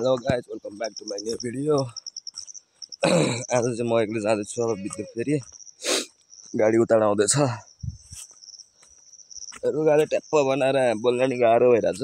Hello guys welcome back to my new video आज चाहिँ म एक्लै जाँदैछु अब बित्दै फेरि गाडी उतार आउँदैछ रुगाले ट्याप्प बनाएर बोल्न नि गाह्रो भइरहेछ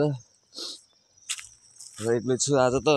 र एक्लै छु आज त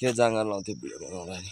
के जाँगर लाउँथ्यो भिडियो बनाउँदा नि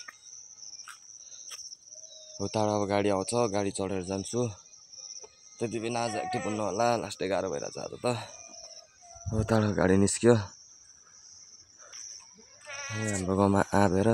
अब गाडी आउँछ गाडी चढेर जान्छु त्यति बेला आज एक्टिभ हुनु होला लास्टै गाह्रो भइरहेछ आज त उताबाट गाडी निस्क्यो हाम्रो गाउँमा आँपेर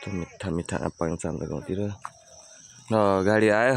त्यो मिठा मिठा आँप पाइन्छ हाम्रो गाउँतिर र गाडी आयो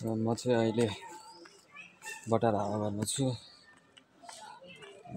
र म चाहिँ अहिले बटार गर्नु छु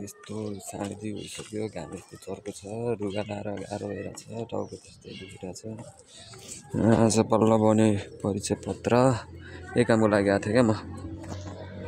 यस्तो साढे दुई भइसक्यो घाम यस्तो चर्को छ रुगा लाएर गाह्रो भइरहेछ टाउको त्यस्तै दुखिरहेछ आज पल्ल बने परिचय पत्र यही कामको लागि आएको थिएँ क्या म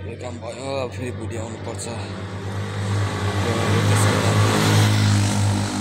यही काम भयो अब फेरि भोलि आउनुपर्छ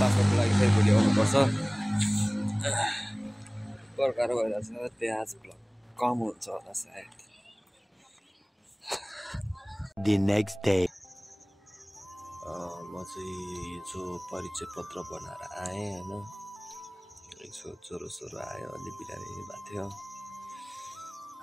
पासपोर्टको लागि फेरि भोलि आउनुपर्छ। पर्खारो भइरहेछ त्यहाँ आज कम हुन्छ होला सायद। The next day. म चाहिँ हिजो परिचय पत्र बनाएर आएँ होइन। यसो ज्वरो सोरो आयो अलि बिरामी भएको थियो।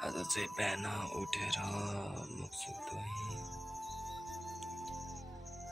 आज चाहिँ बिहान उठेर मुखसुख धोएँ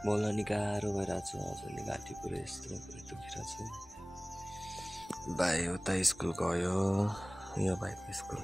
बोल्न गाह्रो भइरहेछ अझ नि घाँटी पुरै यस्तो पुरै दुखिरहेछ। भाइ उता स्कुल गयो यो भाइको स्कुल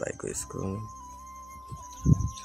भाइको स्कुल।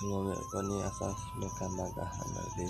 मम्मीहरू पनि आफ्नो काममा गएकाहरूले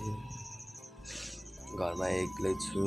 घरमा एक्लै छु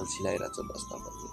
अल्छिलाइरहेको छ बस्न पनि।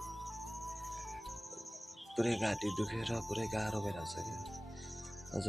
पुरै घाँटी दुखेर पुरै गाह्रो भइरहेको छ क्या। अझ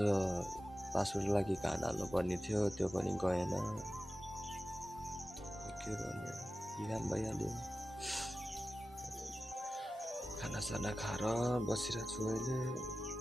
पासपोर्टको लागि खाना हाल्नु पर्ने थियो त्यो पनि गएन। के गर्नु बिहान भइहाल्यो खानासाना खाएर बसिरहेको छु अहिले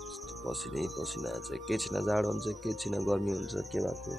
यस्तो पसिनै पसिना छ एकैछिन जाडो हुन्छ एकैछिन गर्मी हुन्छ के भएको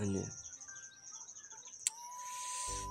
अनि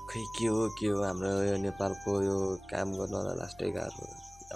खै के हो के हो हाम्रो यो नेपालको यो काम गर्नलाई लास्टै गाह्रो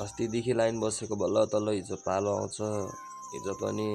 अस्तिदेखि लाइन बसेको बल्ल तल्ल हिजो पालो आउँछ हिजो पनि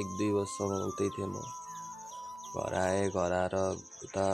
एक दुई वर्षसम्म उतै थिएँ म घर आएँ घर आएर उता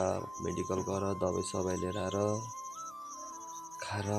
मेडिकल गएर दबाई सबाई लिएर आएर खाएर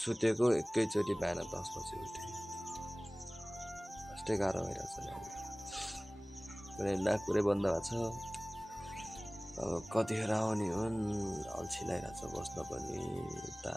सुतेको एकैचोटि बिहान दस बजी उठेँ। लास्टै गाह्रो भइरहेछ पुरै नाक पुरै बन्द भएको छ। अब कतिखेर आउने हुन् अल्छी लगाइरहेछ बस्न पनि। उता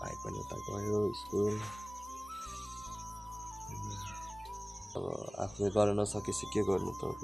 भाइ पनि उता गयो स्कुल। अब आफूले गर्न नसकेपछि के गर्नु त अब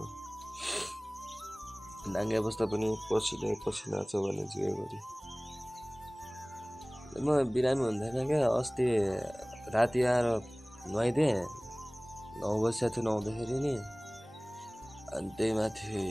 नाङ्गे बस्दा पनि पसिनै पसिना छ भने गरी म बिरामी हुँदैन क्या अस्ति राति आएर नुहाइदिएँ नौ बजीसकेको थियो नुहाउँदाखेरि नि अनि त्यही माथि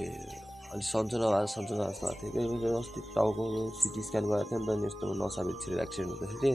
अलिक सन्चो नभएको सन्चो नभएको भएको थियो कि अस्ति टाउको सिटी स्क्यान गरेको थियो नि त अनि यस्तो नसाबित छिरेर एक्सिडेन्ट हुँदाखेरि।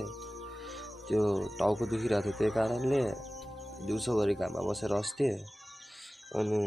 त्यो टाउको दुखिरहेको थियो त्यही कारणले दिउँसोभरि घाममा बसेर अस्ति अनि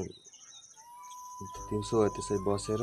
दिउँसो त्यसरी बसेर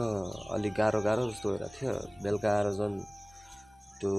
अलिक गाह्रो गाह्रो जस्तो भइरहेको थियो। बेलुका आएर झन् त्यो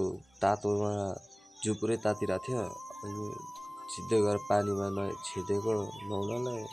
तातोमा जिउ पुरै तातिरहेको थियो। अनि सिधै गएर पानीमा न छिर्दिएको नुहाउनलाई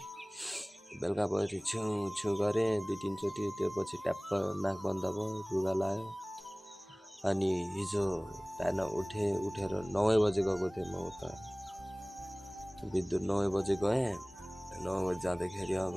बेलुका भएपछि छेउ छेउ गरेँ। दुई तिनचोटि त्यो पछि ट्याप्प नाक बन्द भयो रुगा लायो अनि हिजो बिहान उठेँ उठेर नौ बजे गएको थिएँ म उता। विद्युत नौ बजे गएँ। नौ बजी जाँदाखेरि अब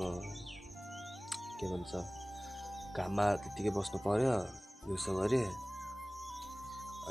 के भन्छ घाममा त्यत्तिकै बस्नु पऱ्यो दिउँसोभरि।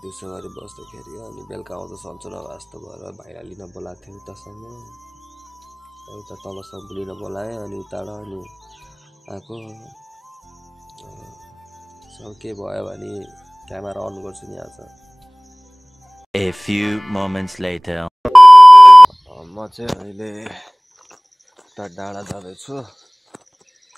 दिउँसोभरि बस्दाखेरि अनि बेलुका आउँदा सन्चो नभए जस्तो भएर भाइलाई लिन बोलाएको थियो उतासम्म। उता तलसम्म लिन बोलाएँ अनि उताबाट अनि आएको। सब के भयो भने क्यामेरा अन गर्छु नि आज। A few moments later. म चाहिँ अहिले उता डाँडा जाँदैछु।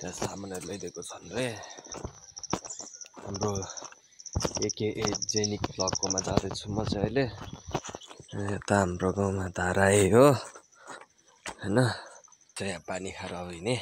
त्यहाँ सामानहरू ल्याइदिएको छन् रे हाम्रो एकेए जेनिक ब्लककोमा जाँदैछु म चाहिँ अहिले यता हाम्रो गाउँमा धाराए हो होइन चाहिँ यहाँ पानी खाएर हिँडेँ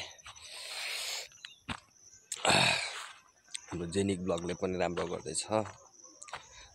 हाम्रो जेनिक ब्लगले पनि राम्रो गर्दैछ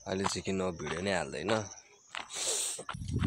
अहिले चाहिँ किन भिडियो नै हाल्दैन?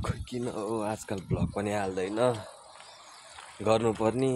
खोइ किन? आजकल ब्लग पनि हाल्दैन। गर्नुपर्ने।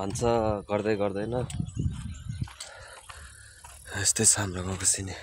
भन्छ गर्दै गर्दैन। यस्तै छ हाम्रो गाउँको सिने।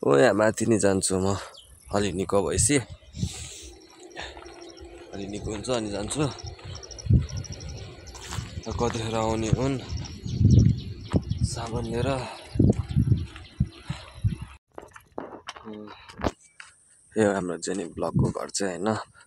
ओ यहाँ माथि नै जान्छु म। अलि निको भएपछि। अलि निको हुन्छ अनि जान्छु। कतिखेर आउने हुन्? सामान लिएर। यो हाम्रो जेनी ब्लकको घर चाहिँ होइन।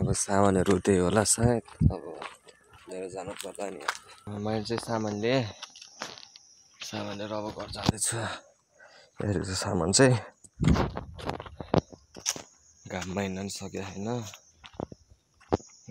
अब सामानहरू त्यही होला सायद। अब लिएर जानु पर्ला नि। मैले चाहिँ सामान लिएँ सामान लिएर अब घर जाँदैछु। हेरेको चाहिँ सामान चाहिँ घाममा हिँड्न पनि सकेको छैन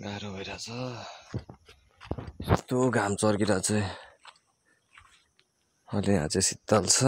गाह्रो भइरहेछ। यस्तो घाम चर्किरहेको छ अहिले यहाँ चाहिँ शीतल छ।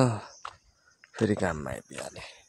फेरि घाममा आइपुगिहालेँ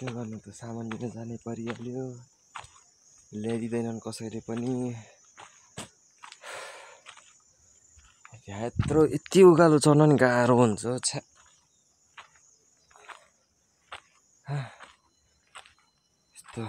के गर्नु त सामान लिएर जानै परिहाल्यो। ल्याइदिँदैनन् कसैले पनि। यत्रो यति उकालो चढ्न नि गाह्रो हुन्छ छ्या। यस्तो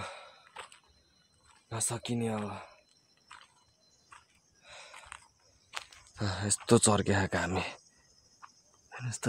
नसकिने अब। यस्तो चर्किया घामे हेर्नुहोस् त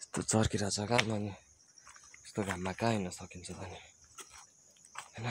यस्तो चर्किरहेछ घाम अनि? यस्तो घाममा कहाँ हिँड्न सकिन्छ त नि होइन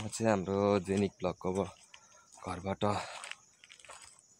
म चाहिँ हाम्रो जेनिक ब्लकको अब घरबाट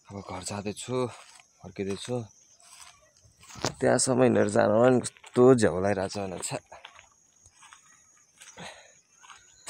अब घर जाँदैछु फर्किँदैछु त्यहाँसम्म हिँडेर जानु पनि कस्तो झ्याउ लगाइरहेको छ भने छ्या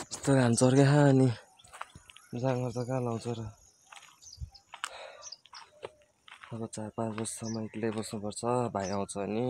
यस्तो घाम चर्किया अनि जाँगर त कहाँ लाउँछ र अब चार पाँच बजीसम्म एक्लै बस्नुपर्छ भाइ आउँछ अनि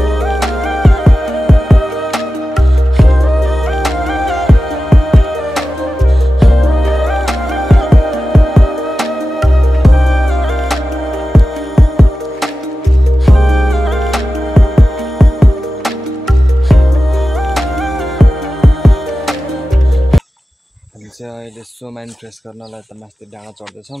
चाहिँ अहिले यसो माइन्ड फ्रेस गर्नलाई त माथि डाँडा चढ्दैछौँ।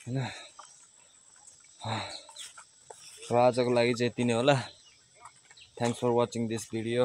होइन? र आजको लागि चाहिँ यति नै होला। Thanks for watching this video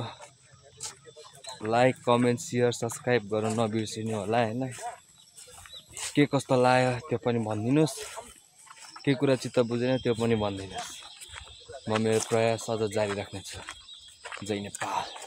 like comment share subscribe गर्नु नबिर्सिनु होला होइन? के कस्तो लाग्यो त्यो पनि भनिदिनुहोस्। के कुरा चित्त बुझेन त्यो पनि भनिदिनुहोस्। म मेरो प्रयास अझ जारी राख्नेछु। जय नेपाल।